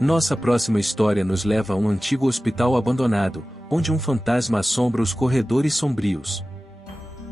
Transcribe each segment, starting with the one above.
Nossa próxima história nos leva a um antigo hospital abandonado, onde um fantasma assombra os corredores sombrios.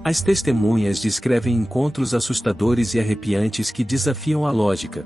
As testemunhas descrevem encontros assustadores e arrepiantes que desafiam a lógica.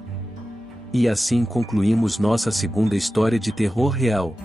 E assim concluímos nossa segunda história de terror real.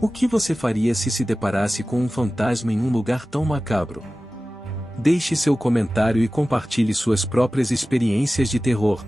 O que você faria se se deparasse com um fantasma em um lugar tão macabro? Deixe seu comentário e compartilhe suas próprias experiências de terror.